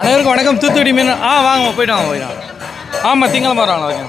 அனைவருக்கும் வணக்கம். தூத்துக்குடி மீன். ஆ வாங்க போய்ட்டு வாங்க போயிட்டு ஆமாம் திங்கள வராங்க ஓகே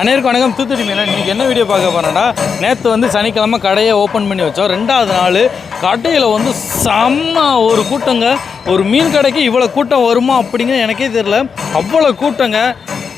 அனைவருக்கும் வணக்கம். தூத்துக்குடி மீன். இன்றைக்கி என்ன வீடியோ பார்க்க போகிறேன்டா நேற்று வந்து சனிக்கிழமை கடையை ஓப்பன் பண்ணி வச்சோம். ரெண்டாவது நாள் கடையில் வந்து செம்ம ஒரு கூட்டங்க. ஒரு மீன் கடைக்கு இவ்வளோ கூட்டம் வருமா அப்படிங்கிற எனக்கே தெரில அவ்வளோ கூட்டங்க.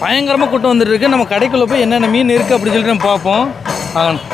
பயங்கரமாக கூட்டம் வந்துட்டு இருக்கு. நம்ம கடைக்குள்ளே போய் என்னென்ன மீன் இருக்குது அப்படின்னு சொல்லிட்டு நம்ம பார்ப்போம். ஆகணும்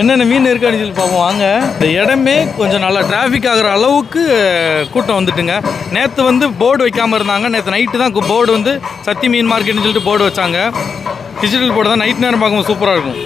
என்னென்ன மீன் இருக்கு அப்படின்னு சொல்லி பார்ப்போம். வாங்க. இந்த இடமே கொஞ்சம் நல்லா டிராஃபிக் ஆகிற அளவுக்கு கூட்டம் வந்துட்டுங்க. நேற்று வந்து போர்டு வைக்காமல் இருந்தாங்க. நேற்று நைட்டு தான் போர்டு வந்து சத்தி மீன் மார்க்கெட்னு சொல்லிட்டு போர்டு வச்சாங்க. டிஜிட்டல் போர்டு தான் நைட் நேரம் பார்க்கும்போது சூப்பராக இருக்கும்.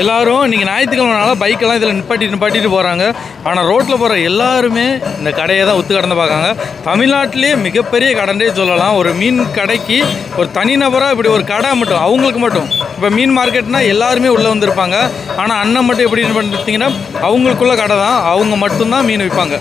எல்லாரும் இன்றைக்கி ஞாயிற்றுக்கிழமைனால பைக்கெல்லாம் இதில் நிப்பாட்டி நிப்பாட்டிட்டு போகிறாங்க ஆனால் ரோட்டில் போகிற எல்லாருமே இந்த கடையை தான் ஒத்து கடந்து பார்க்காங்க. தமிழ்நாட்டிலே மிகப்பெரிய கடனே சொல்லலாம். ஒரு மீன் கடைக்கு ஒரு தனிநபராக இப்படி ஒரு கடை மட்டும் அவங்களுக்கு மட்டும். இப்போ மீன் மார்க்கெட்னா எல்லாருமே உள்ளே வந்திருப்பாங்க. ஆனால் அண்ணன் மட்டும் எப்படி பண்ணுறீங்கன்னா அவங்களுக்குள்ள கடை தான். அவங்க மட்டும்தான் மீன் விற்பாங்க.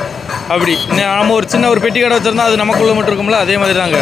அப்படி. நம்ம ஒரு சின்ன ஒரு பெட்டி கடை வச்சுருந்தா அது நமக்குள்ளே மட்டும் இருக்கும்ல? அதே மாதிரி தாங்க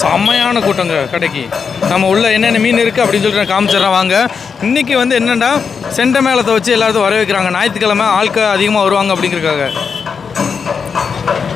செம்மையான கூட்டங்க கடைக்கு. நம்ம உள்ள என்னென்ன மீன் இருக்குது அப்படின்னு சொல்லிட்டு நான் காமிச்சிடுறேன் வாங்க. இன்றைக்கி வந்து என்னென்னா செண்டை மேளத்தை வச்சு எல்லாத்தையும் வர வைக்கிறாங்க. ஞாயிற்றுக்கிழமை ஆட்கள் அதிகமாக வருவாங்க அப்படிங்கிறக்காக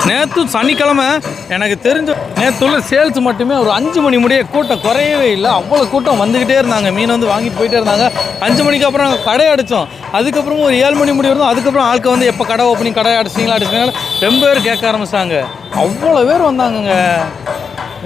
நேற்று சனிக்கிழமை எனக்கு தெரிஞ்ச நேற்றுள்ள சேல்ஸ் மட்டுமே ஒரு அஞ்சு மணி முடிய கூட்டம் குறையவே இல்லை. அவ்வளோ கூட்டம் வந்துக்கிட்டே இருந்தாங்க. மீன் வந்து வாங்கிட்டு போயிட்டே இருந்தாங்க. அஞ்சு மணிக்கு அப்புறம் நாங்கள் கடை அடித்தோம் அதுக்கப்புறமும் ஒரு ஏழு மணி முடி வரும் அதுக்கப்புறம் ஆட்கள் வந்து எப்போ கடை ஓப்பனிங் கடை அடிச்சிங்களா அடிச்சிங்களா ரொம்ப பேர் கேட்க ஆரம்பித்தாங்க அவ்வளோ பேர் வந்தாங்கங்க.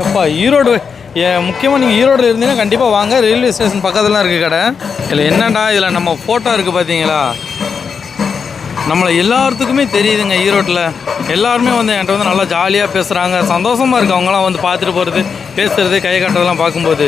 எப்பா ஈரோடு முக்கியமாக நீங்கள் ஈரோடு இருந்தீங்கன்னா கண்டிப்பாக வாங்க. ரயில்வே ஸ்டேஷன் பக்கத்தில் இருக்குது கடை. இதில் என்னடா இதில் நம்ம ஃபோட்டோ இருக்குது பார்த்தீங்களா நம்மளை எல்லாத்துக்குமே தெரியுதுங்க ஈரோட்டில். எல்லாருமே வந்து என்கிட்ட வந்து நல்லா ஜாலியாக பேசுகிறாங்க சந்தோஷமாக இருக்குது அவங்களாம் வந்து பார்த்துட்டு போகிறது பேசுகிறது கை கட்டுறதெல்லாம் பார்க்கும்போது.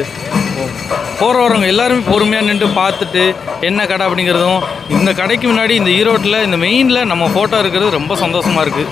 போகிற வரவங்க எல்லாருமே பொறுமையாக நின்று பார்த்துட்டு என்ன கடை அப்படிங்கிறதும் இந்த கடைக்கு முன்னாடி இந்த ஈரோட்டில் இந்த மெயினில் நம்ம ஃபோட்டோ இருக்கிறது ரொம்ப சந்தோஷமாக இருக்குது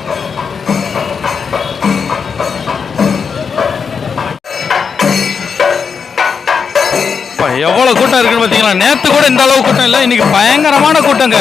எவ்வளோ கூட்டம் இருக்குன்னு பார்த்தீங்களா நேற்று கூட இந்த அளவு கூட்டம் இல்லை இன்றைக்கி பயங்கரமான கூட்டங்க.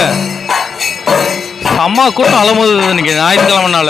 அம்மா கூட்டம் அலமுது இன்னைக்கு ஞாயிற்றுக்கிழமைனால.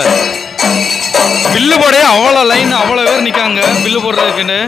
பில்லு போடே அவ்வளோ லைன் அவ்வளோ பேர் நிற்காங்க பில்லு போடுறதுக்குன்னு.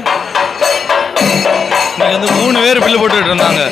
இன்னைக்கு வந்து மூணு பேர் பில்லு போட்டுட்டு இருந்தாங்க.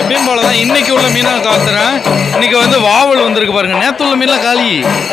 எப்பயும் போல தான் இன்னைக்கு உள்ள மீனாக காத்துறேன். இன்னைக்கு வந்து வாவல் வந்திருக்கு பாருங்க. நேற்று உள்ள மீன்லாம் காலி.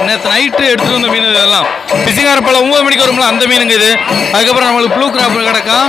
நேற்று நைட்டு எடுத்துகிட்டு வந்த மீன் இதெல்லாம். பிசிங்கார பல ஒன்பது மணிக்கு வரும்ல அந்த மீனுங்க இது. அதுக்கப்புறம் நம்மளுக்கு ப்ளூ கிராப் கிடக்கும்.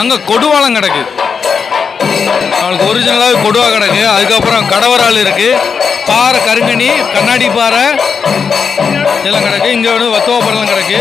அங்கே கொடுவாலம் கிடக்கு. அவளுக்கு ஒரிஜினலாக கொடுவா கிடக்கு. அதுக்கப்புறம் கடவரால் இருக்குது பாறை கருங்கனி கண்ணாடி பாறை இதெல்லாம் கிடக்கு. இங்கே வந்து வத்துவாப்பரெல்லாம் கிடக்கு.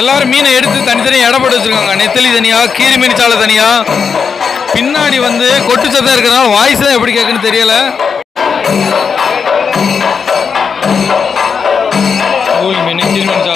எல்லாரும் மீனை எடுத்து தனித்தனியாக இடப்பட்டு வச்சுருக்காங்க. நெத்தலி தனியாக கீரி மீனிச்சாலை சாலை தனியாக பின்னாடி வந்து கொட்டு சத்தம் இருக்கிறனால வாய்ஸ் தான் எப்படி கேட்குன்னு தெரியலை. கூலி மீன் கீரி மீன்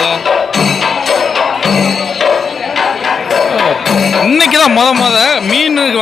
இன்னைக்கு தான் மொத மொதல்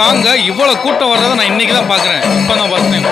வாங்க இவ்வளோ கூட்டம் வர்றதை நான் இன்றைக்கி தான் பார்க்குறேன். இப்போ தான் ஃபஸ்ட் டைம்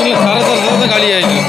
இல்லை சர சர காலி ஆயிடுச்சு.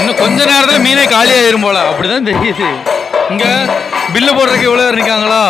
இன்னும் கொஞ்ச நேரத்தில் மீனே காலி ஆயிரும் போல. அப்படிதான் தெரியுது. இங்கே பில்லு போடுறதுக்கு எவ்வளோ பேர் நிற்காங்களா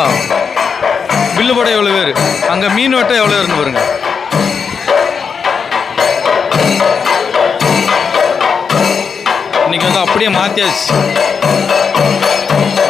பில்லு போட எவ்வளோ பேர்? அங்கே மீன் வெட்ட எவ்வளோ பேர்னு பாருங்க. அப்படியே மாத்தியாச்சு.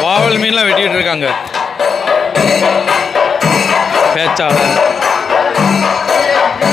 வாவல் மீன்லாம் வெட்டிட்டு இருக்காங்க. பேச்சா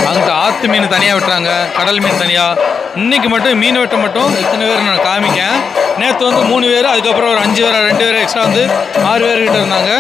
அங்கிட்ட ஆத்து மீன் தனியாக வெட்டுறாங்க. கடல் மீன் தனியாக இன்னைக்கு மட்டும் மீன் வெட்ட மட்டும் இத்தனை பேர் நான் காமிக்கேன். நேற்று வந்து மூணு பேர் அதுக்கப்புறம் ஒரு அஞ்சு பேர் ரெண்டு பேர் எக்ஸ்ட்ரா வந்து ஆறு பேர் கிட்ட இருந்தாங்க.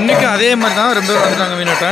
இன்றைக்கும் அதே மாதிரி தான் ரெண்டு பேர் வந்துட்டாங்க மீன் வெட்ட.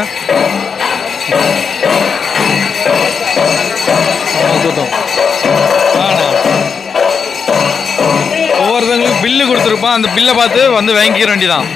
ஆமா, கூட்டம் ஆனா பில்லு கொடுத்துருப்பான் அந்த பில்லை பார்த்து வந்து வாங்கிக்க வேண்டியதான்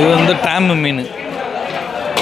இது வந்து டேம் மீன்.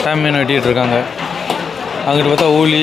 டேம் மீன் வெட்டிகிட்டு இருக்காங்க. அங்கிட்டு பார்த்தா ஊழி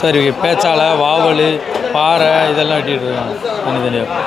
சரி பேச்சாலை வாவல் பாறை இதெல்லாம் வெட்டிகிட்டு இருக்காங்க. தனித்தனியாக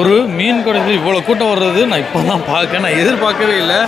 ஒரு மீன் கடையில் இவ்வளோ கூட்டம் வர்றது நான் இப்போ தான் பார்க்கேன் நான் எதிர்பார்க்கவே இல்லை.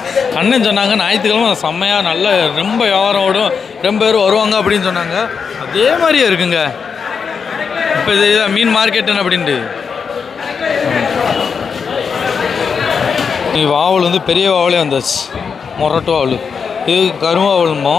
அண்ணன் சொன்னாங்க ஞாயிற்றுக்கிழமை செம்மையாக நல்ல ரொம்ப வியாபாரம் ஓடும். ரொம்ப பேர் வருவாங்க அப்படின்னு சொன்னாங்க. அதே மாதிரியே இருக்குங்க. இப்போ இது மீன் மார்க்கெட்டுன்னு அப்படின்ட்டு. நீ வாவல் வந்து பெரிய வாவலே வந்தாச்சு. மொரட்டு வாவல். இது கருவாவல்மோ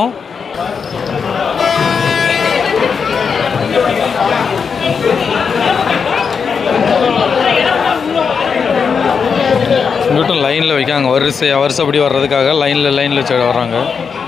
இங்கிட்டும் லைனில் வைக்காங்க. வரிசை வரிசைப்படி வர்றதுக்காக லைனில் லைனில் வச்சு வர்றாங்க.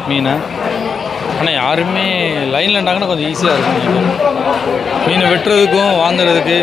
மீனை. ஆனால் யாருமே லைனில் இருந்தாங்கன்னா கொஞ்சம் ஈஸியாக இருக்கும். மீன் மீனை வெட்டுறதுக்கும் வாங்குறதுக்கு.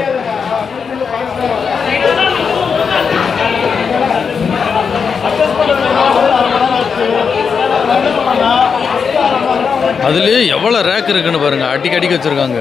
அதுலேயே எவ்வளோ ரேக் இருக்குன்னு பாருங்கள் அடிக்க அடிக்க வச்சுருக்காங்க.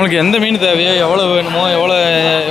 நம்மளுக்கு எந்த மீன் தேவையோ எவ்வளோ வேணுமோ எவ்வளோ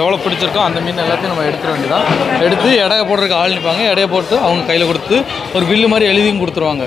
எவ்வளோ பிடிச்சிருக்கோ அந்த மீன் எல்லாத்தையும் நம்ம எடுத்துட வேண்டியதான் எடுத்து எடையை போடுறதுக்கு ஆள் நிற்பாங்க. எடையை போட்டு அவங்க கையில் கொடுத்து ஒரு பில்லு மாதிரி எழுதியும் கொடுத்துருவாங்க.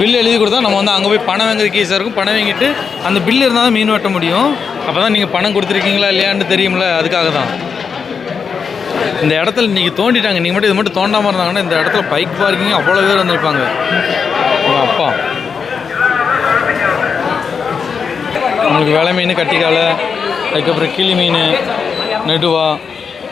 பில்லு எழுதி கொடுத்தா நம்ம வந்து அங்கே போய் பணம் வாங்குறதுக்கு ஈஸியாக இருக்கும். பணம் வாங்கிட்டு அந்த பில்லு இருந்தால் தான் மீன் வெட்ட முடியும். அப்போ தான் நீங்கள் பணம் கொடுத்துருக்கீங்களா இல்லையான்னு தெரியும்ல அதுக்காக தான். இந்த இடத்துல இன்றைக்கி தோண்டிட்டாங்க. நீங்கள் மட்டும் இது மட்டும் தோண்டாமல் இருந்தாங்கன்னா இந்த இடத்துல பைக் பார்க்கிங் அவ்வளோ பேர் வந்திருப்பாங்க உங்க அப்பா உங்களுக்கு வெலை மீன் கட்டிக்காலை அதுக்கப்புறம் கிளி மீன் நெடுவா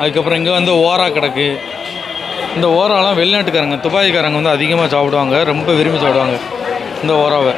அதுக்கப்புறம் இங்கே வந்து ஓரா கிடக்கு. இந்த ஓராலாம் வெளிநாட்டுக்காரங்க துபாய்க்காரங்க வந்து அதிகமாக சாப்பிடுவாங்க ரொம்ப விரும்பி சாப்பிடுவாங்க இந்த ஓராவை.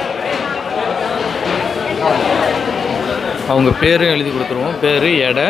அவங்க பேரும் எழுதி கொடுத்துருவோம். பேர் எடை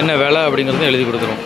என்ன விலை அப்படிங்கிறதும் எழுதி கொடுத்துருவோம்.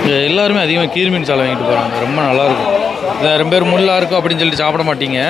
இங்கே எல்லாருமே அதிகமாக கீர்மீன் சாலை வாங்கிட்டு போகிறாங்க ரொம்ப நல்லாயிருக்கும் இந்த பேர் முள்ளாக இருக்கும் அப்படின்னு சொல்லிட்டு சாப்பிட மாட்டீங்க.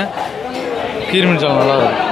கீர்மீன் சாலை நல்லாயிருக்கும்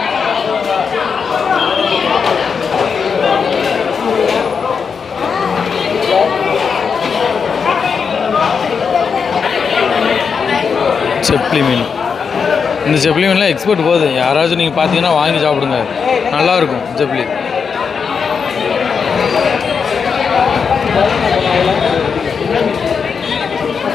செப்ளி மீன். இந்த செப்ளி மீன்லாம் எக்ஸ்போர்ட் போகுது. யாராச்சும் நீங்கள் பார்த்தீங்கன்னா வாங்கி சாப்பிடுங்க. நல்லாயிருக்கும் செப்ளி.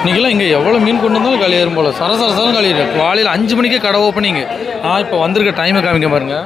இன்றைக்கெல்லாம் இங்கே எவ்வளோ மீன் கொண்டு வந்தாலும் காலியாயிரும் போல். சர சர சரம் காலியாயிரும் காலையில் அஞ்சு மணிக்கே கடை ஓப்பனிங்க நான் இப்போ வந்திருக்க டைமை காமிக்க பாருங்க.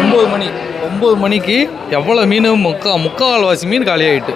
ஒம்பது மணி ஒம்பது மணிக்கு எவ்வளோ மீன்? முக்கா முக்கால்வாசி மீன் காலியாயிட்டு.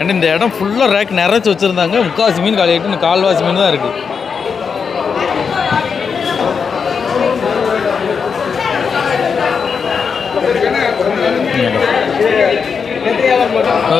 அண்ட் இந்த இடம் ஃபுல்லாக ரேக் நிறைச்சி வச்சுருந்தாங்க. முக்கால்வாசி மீன் காலியாயிட்டு இன்னும் கால்வாசி மீன் தான் இருக்குது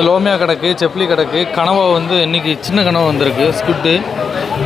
லோமியா கிடக்கு செப்லி கிடக்கு. கனவா வந்து இன்றைக்கி சின்ன கனவா வந்திருக்கு ஸ்குட்டு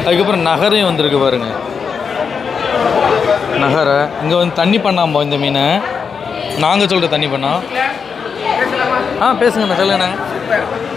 அதுக்கப்புறம் நகரையும் வந்திருக்கு பாருங்க. நகரை. இங்கே வந்து தண்ணி பண்ணாம்போ இந்த மீனை. நாங்கள் சொல்கிற தண்ணி பண்ணா. ஆ பேசுங்கண்ணா சொல்லுங்கண்ணா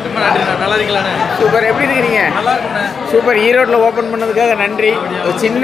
ரொம்ப நன்றிண்ணா நல்லா இருக்கீங்களாண்ணே சூப்பர். எப்படி இருக்கிறீங்க? நல்லா இருக்குண்ணே சூப்பர். ஈரோட்டில் ஓப்பன் பண்ணதுக்காக நன்றி. ஒரு சின்ன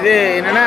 இது என்னென்னா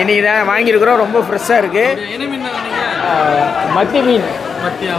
இன்னைக்கு தான் வாங்கியிருக்கிறோம். ரொம்ப ஃப்ரெஷ்ஷாக இருக்குது மத்தி மீன்.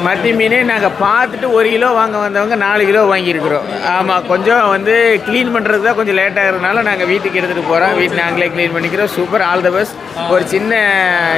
மத்தி மீனே நாங்கள் பார்த்துட்டு ஒரு கிலோ வாங்க வந்தவங்க நாலு கிலோ வாங்கியிருக்கிறோம். ஆமாம் கொஞ்சம் வந்து க்ளீன் பண்ணுறது தான் கொஞ்சம் லேட் ஆகிறதுனால நாங்கள் வீட்டுக்கு எடுத்துகிட்டு போகிறோம் வீட்டு நாங்களே க்ளீன் பண்ணிக்கிறோம். சூப்பர் ஆல் த பெஸ்ட் ஒரு சின்ன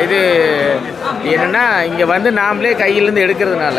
இது என்னென்னா இங்கே வந்து நாமளே கையிலேருந்து எடுக்கிறதுனால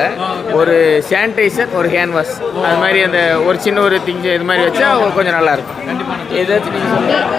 ஒரு சானிடைசர் ஒரு ஹேண்ட் வாஷ் அது மாதிரி அந்த ஒரு சின்ன ஒரு திங்ஸ் இது மாதிரி வச்சா கொஞ்சம் நல்லாயிருக்கும்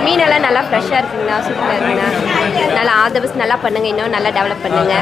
மீனெல்லாம் நல்லா ஃப்ரெஷ்ஷாக இருக்குங்கண்ணா சூப்பராக இருக்குண்ணா நல்லா ஆதபஸ் நல்லா பண்ணுங்க. இன்னும் நல்லா டெவலப் பண்ணுங்க.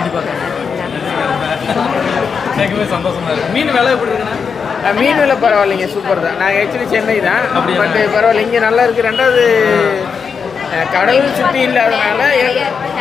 கேட்கவே சந்தோஷமா இருக்கு. மீன் விலை எப்படி இருக்குண்ணா? மீன் விலை பரவாயில்லைங்க சூப்பர் தான். நாங்கள் ஆக்சுவலி சென்னை தான்? பட் பரவாயில்ல இங்கே நல்லா இருக்குது ரெண்டாவது கடல் சுற்றி இல்லாதனால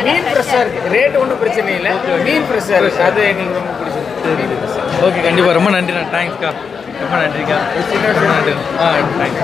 மீன் ஃப்ரெஷ்ஷாக இருக்குது ரேட் ஒன்றும் பிரச்சனை இல்லை. மீன் ஃப்ரெஷ்ஷாக இருக்குது அது எங்களுக்கு ரொம்ப பிடிச்சிருக்கு. ஓகே கண்டிப்பாக ரொம்ப நன்றிண்ணா. தேங்க்ஸ்க்கா ரொம்ப நன்றிக்கா. நன்றி. ஆ தேங்க்ஸ்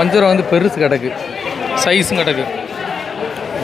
வஞ்சரம் வந்து பெருசு கிடக்கு. சைஸும் கிடக்கு.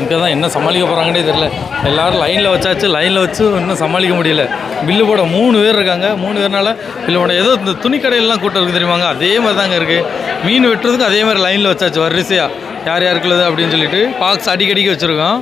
இங்கே தான் என்ன சமாளிக்க போகிறாங்கன்னே தெரில எல்லாரும் லைனில் வச்சாச்சு லைனில் வச்சு இன்னும் சமாளிக்க முடியல. பில்லு போட மூணு பேர் இருக்காங்க. மூணு பேர்னால பில்லு போட ஏதோ இந்த துணி கடையிலலாம் கூட்டம் இருக்குது தெரியுமாங்க? அதே மாதிரி தாங்க இருக்குது மீன் வெட்டுறதுக்கு அதே மாதிரி லைனில் வச்சாச்சு வரிசையாக யார் யாருக்குள்ளது அப்படின்னு சொல்லிட்டு பாக்ஸ் அடிக்கடிக்கு வச்சுருக்கோம்.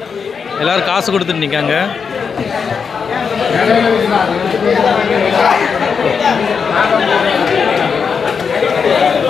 எல்லோரும் காசு கொடுத்துட்டு நிற்காங்க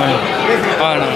ஆ ஆ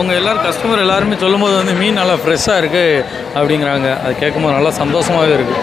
அவங்க எல்லோரும் கஸ்டமர் எல்லாருமே சொல்லும்போது வந்து மீன் நல்லா ஃப்ரெஷ்ஷாக இருக்குது அப்படிங்கிறாங்க. அது கேட்கும்போது நல்லா சந்தோஷமாகவே இருக்குது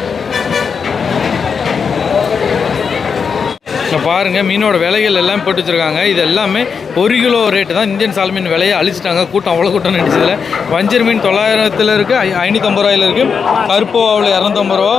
இப்போ பாருங்கள் மீனோட விலைகள் எல்லாம் போட்டு வச்சுருக்காங்க. இது எல்லாமே ஒரு கிலோ ரேட்டு தான். இந்தியன் சால்மீன் விலையை அழிச்சிட்டாங்க. கூட்டம் அவ்வளோ கூட்டம் நடிச்சதில் வஞ்சர் மீன் தொள்ளாயிரத்தில் இருக்குது ஐ ஐநூற்றம்பது ரூபாயில் இருக்குது கருப்பு வாவல் இரநூத்தம்பது ரூபா.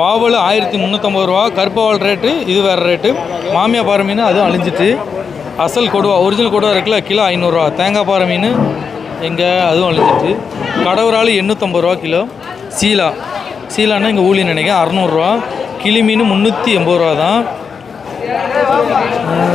வாவல் ஆயிரத்தி முந்நூற்றம்பது ரூபா. கருப்பு வாவல் ரேட்டு இது வேறு ரேட்டு மாமியா பாறை மீன் அதுவும் அழிஞ்சிட்டு. அசல் கொடுவா ஒரிஜினல் கொடுவா இருக்குல்ல கிலோ ஐநூறுரூவா தேங்காய் பாறை மீன் எங்கே அதுவும் அழிஞ்சிட்டு கடவுரால் எண்ணூற்றம்பது ரூபா கிலோ. சீலா. சீலான்னா இங்கே ஊழி நினைக்கிறேன் அறநூறுரூவா கிளி மீன் முந்நூற்றி எண்பது ரூபா தான்.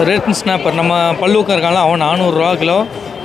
Rate snapper. நம்ம பல்லுக்கம் இருக்கான்ல அவன் நானூறுரூவா கிலோ.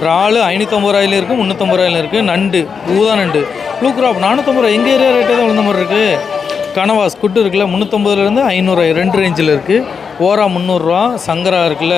இறால் ஐநூற்றம்பது ரூபாயிலும் இருக்குது முந்நூற்றம்பது ரூபாயிலும் இருக்குது நண்டு. ஊதா நண்டு. ப்ளூ நானூற்றம்பது ரூபா. எங்கள் ஏரியா ரேட்டே தான் விழுந்த மாதிரி இருக்குது கனவாஸ் குட்டு இருக்குல்ல முந்நூற்றம்பதுலேருந்து ஐநூறுரூவா ரெண்டு ரேஞ்சில் இருக்குது ஓரா முந்நூறுரூவா சங்கரா இருக்குல்ல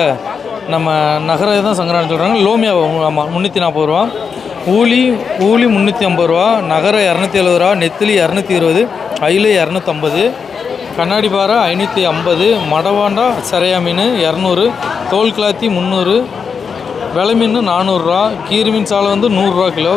நம்ம நகர தான் சங்கரான்னு சொல்கிறாங்க லோமியா ஆமாம் முந்நூற்றி நாற்பது ரூபா. ஊலி ஊலி முந்நூற்றி ஐம்பது ரூபா. நகரை இரநூத்தி எழுபது ரூபா. நெத்திலி இரநூத்தி இருபது அயில இரநூத்தம்பது. கண்ணாடி பாறை ஐநூற்றி ஐம்பது மடவாண்டா சரையா மீன் இரநூறு. தோல் கிளாத்தி முந்நூறு விலை மீன் நானூறுரூவா கீரி மீன் சாலை வந்து நூறுரூவா கிலோ.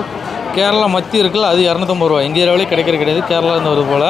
கேரளா மத்தி இருக்குல்ல அது இரநூத்தம்பது ரூபா. இந்தியாவிலே கிடைக்கிற கிடைக்கிறது கிடையாது. கேரளாலேருந்து வருது போல்.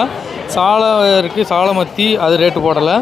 சாலை இருக்குது சாலை மத்தி அது ரேட்டு போடலை.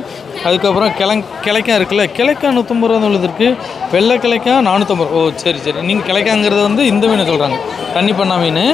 அதுக்கப்புறம் கிழங் கிளைக்காய் இருக்குல்ல கிளைக்கா நூற்றம்பது ரூபா உள்ளது இருக்குது வெள்ளை கிழக்கா நானூற்றம்பது ரூபா. ஓ சரி சரி. நீங்கள் கிளைக்காங்கிறது வந்து இந்த மீன் சொல்கிறாங்க தண்ணி பண்ணா மீன்.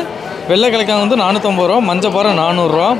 வெள்ளை கிழக்கா வந்து நானூற்றம்பது ரூபா மஞ்சப்பாறை நானூறுரூவா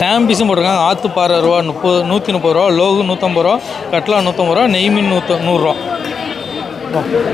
டேம் பீஸும் போட்டிருக்காங்க. ஆற்றுப்பாறை ரூபா முப்பது நூற்றி முப்பது ரூபா. லோகு நூற்றம்பது ரூபா. கட்லா நூற்றம்பது ரூபா. நெய் மீன் நூற்ற நூறுரூவா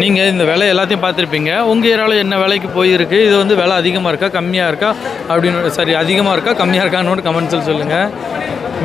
நீங்கள் இந்த விலை எல்லாத்தையும் பார்த்துருப்பீங்க. உங்கள் ஏரியாவில் என்ன விலைக்கு போயிருக்கு? இது வந்து விலை அதிகமாக இருக்கா? கம்மியாக இருக்கா? அப்படின்னு சரி அதிகமாக இருக்கா? கம்மியாக இருக்கான்னு கமெண்ட்ஸில் சொல்லுங்கள்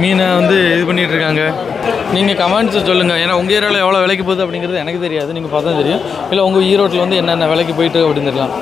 மீனை வந்து இது பண்ணிகிட்ருக்காங்க. நீங்கள் கமெண்ட்ஸை சொல்லுங்கள் ஏன்னா உங்கள் ஏரியாவில் எவ்வளோ விலைக்கு போகுது அப்படிங்கிறது எனக்கு தெரியாது. நீங்கள் பார்த்தா தெரியும். இல்லை உங்கள் ஈரோட்டில் வந்து என்னென்ன விலைக்கு போயிட்டு அப்படின்னு தெரியலாம்.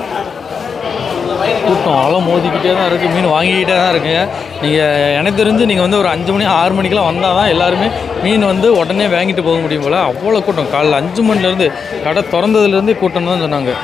கூட்டம் அலை மோதிக்கிட்டே தான் இருக்குது மீன் வாங்கிக்கிட்டே தான் இருக்குங்க நீங்கள் எனக்கு தெரிஞ்சு நீங்கள் வந்து ஒரு அஞ்சு மணி ஆறு மணிக்கெலாம் வந்தால் தான் எல்லாருமே மீன் வந்து உடனே வாங்கிட்டு போக முடியும் போல். அவ்வளோ கூட்டம். காலைல அஞ்சு மணிலேருந்து கடை திறந்ததுலேருந்து கூட்டம் தான் சொன்னாங்க.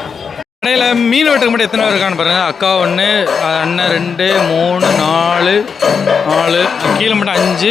கடையில் மீன் வெட்டுக்கு மட்டும் எத்தனை பேர் இருக்கான்னு பாருங்கள் அக்கா ஒன்று அண்ணன் ரெண்டு மூணு நாலு நாலு கீழே மட்டும் அஞ்சு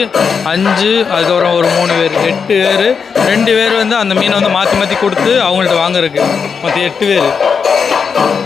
அஞ்சு அதுக்கப்புறம் ஒரு மூணு பேர் எட்டு பேர். ரெண்டு பேர் வந்து அந்த மீனை வந்து மாற்றி மாற்றி கொடுத்து அவங்கள்ட்ட வாங்குறதுக்கு. மற்ற எட்டு பேர்.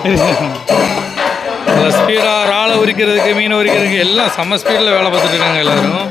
ஸ்பீடாக இறாலை உரிக்கிறதுக்கு மீன் உரிக்கிறதுக்கு எல்லாம் செம்ம ஸ்பீடில் வேலை பார்த்துட்டு இருக்காங்க எல்லாரும்.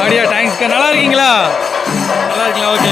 அப்படியா தேங்க்ஸ்க்கா நல்லா இருக்கீங்களா? நல்லா இருக்கீங்களா? ஓகே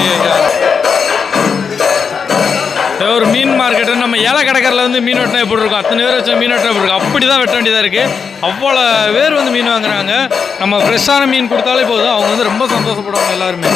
ஒரு மீன் மார்க்கெட்டு நம்ம ஏழை கடைக்கரில் வந்து மீன் வெட்டினா எப்படி இருக்கும்? அத்தனை பேர் வச்சு மீன் வெட்டினா எப்படி இருக்கும்? அப்படி தான் வெட்ட வேண்டியதாக இருக்குது அவ்வளோ பேர் வந்து மீன் வாங்குறாங்க. நம்ம ஃப்ரெஷ்ஷான மீன் கொடுத்தாலே போதும். அவங்க வந்து ரொம்ப சந்தோஷப்படுவாங்க எல்லாருமே.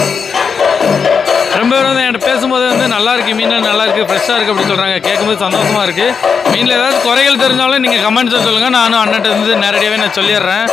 ரொம்ப பேர் வந்து என்கிட்ட பேசும்போது வந்து நல்லா இருக்குது மீன் நல்லா இருக்குது ஃப்ரெஷ்ஷாக இருக்குது அப்படின்னு சொல்கிறாங்க கேட்கும்போது சந்தோஷமாக இருக்குது மீனில் ஏதாவது குறைகள் தெரிஞ்சாலும் நீங்கள் கமெண்ட்ஸில் சொல்லுங்கள் நானும் அண்ணன்ட்டு வந்து நேரடியாகவே நான் சொல்லிடுறேன்.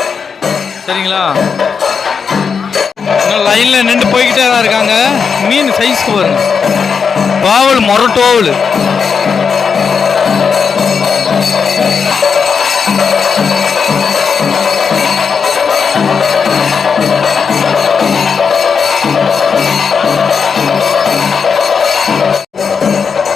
சரிங்களா? இன்னும் லைனில் நின்று போய்கிட்டே தான் இருக்காங்க. மீன் சைஸ்க்கு பாருங்க வாவல் மொரட்டோவல்.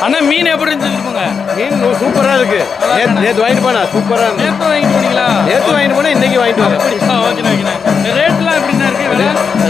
அண்ணா மீன் எப்படி இருந்துச்சு போங்க மீன் சூப்பராக இருக்கு. நேத்து நேத்து வாங்கிட்டு போனா சூப்பராக இருக்கு நேற்று வாங்கிட்டு போனீங்களா? நேத்து வாங்கிட்டு போனா இன்னைக்கு வாங்கிட்டு வரேன் அப்படியா? ஓகேண்ணா.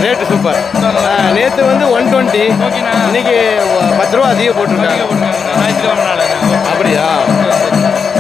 ரேட்டு சூப்பர் நேத்து வந்து ஒன் டுவெண்ட்டி இன்னைக்கு பத்து ரூபா அதிகம் போட்டிருக்காங்க. அப்படியா?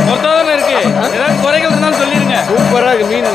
மொத்தம் தானே இருக்கு ஏதாவது குறைகள் இருந்தாலும் சொல்லிடுங்க சூப்பராக இருக்கு மீன்.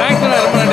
தேங்க்ஸ்ண்ணா ரொம்ப பாய்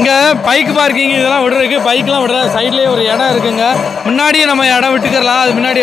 இங்கே பைக் பார்க்கிங் இதெல்லாம் விடுறதுக்கு பைக்லாம் விடுற சைட்லேயே ஒரு இடம் இருக்குங்க. முன்னாடியே நம்ம இடம் விட்டுக்கிறலாம். அது முன்னாடி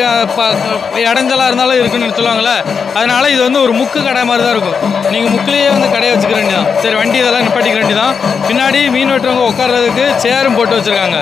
இடங்களாக இருந்தாலும் இருக்குன்னு சொல்லுவாங்கள்ல அதனால இது வந்து ஒரு முக்கு கடை மாதிரி தான் இருக்கும். நீங்கள் முக்கிலேயே வந்து கடையை வச்சுக்க வேண்டியதான் சரி வண்டி இதெல்லாம் நிப்பாட்டிக்க வேண்டியதான் பின்னாடி மீன் வெட்டுறவங்க உட்கார்றதுக்கு சேரும் போட்டு வச்சுருக்காங்க.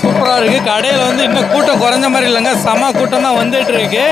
சூப்பராக இருக்குது கடையில் வந்து இன்னும் கூட்டம் குறைஞ்ச மாதிரி இல்லைங்க. செம கூட்டம் தான் வந்துட்டு இருக்கு.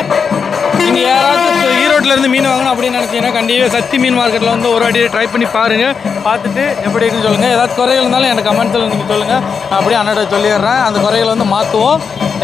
நீங்கள் யாராவது ஈரோட்டில் இருந்து மீன் வாங்கணும் அப்படின்னு நினச்சிங்கன்னா கண்டிப்பாக சக்தி மீன் மார்க்கெட்டில் வந்து ஒரு வாட்டி ட்ரை பண்ணி பாருங்கள் பார்த்துட்டு எப்படி இருக்குன்னு சொல்லுங்கள் ஏதாவது குறைகள் இருந்தாலும் எனக்கு கமெண்ட்ஸில் நீங்கள் சொல்லுங்கள் நான் அப்படியே அண்ணாட்ட சொல்லிடுறேன். அந்த குறைகளை வந்து மாற்றுவோம்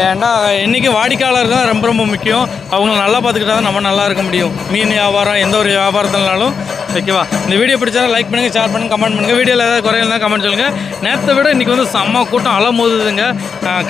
ஏன்னா இன்றைக்கி வாடிக்கையாளர் தான் ரொம்ப ரொம்ப முக்கியம். அவங்கள நல்லா பார்த்துக்கிட்டா தான் நம்ம நல்லா இருக்க முடியும். மீன் வியாபாரம் எந்த ஒரு வியாபாரத்தினாலும். ஓகேவா இந்த வீடியோ பிடிச்சாலும் லைக் பண்ணுங்கள் ஷேர் பண்ணுங்கள் கமெண்ட் பண்ணுங்கள் வீடியோவில் ஏதாவது குறைகள் இருந்தால் கமெண்ட் சொல்லுங்கள் நேற்றை விட இன்றைக்கி வந்து செம்ம கூட்டம் அலை மோதுதுங்க.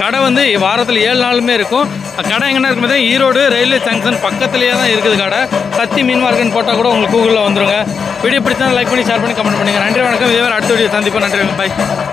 கடை வந்து வாரத்தில் ஏழு நாளுமே இருக்கும். கடை எங்கன்னா இருக்கு பார்த்தா ஈரோடு ரயில்வே ஜங்ஷன் பக்கத்துலேயே தான் இருக்குது கடை. சத்தி மீன் மார்க்கெட் போட்டால் கூட உங்களுக்கு கூகுளில் வந்துருங்க. வீடியோ பிடிச்சா லைக் பண்ணி ஷேர் பண்ணி கமெண்ட் பண்ணுங்கள் நன்றி வணக்கம். இதே மாதிரி அடுத்த வீடியோ சந்திப்போம். நன்றி வணக்கம். பாய்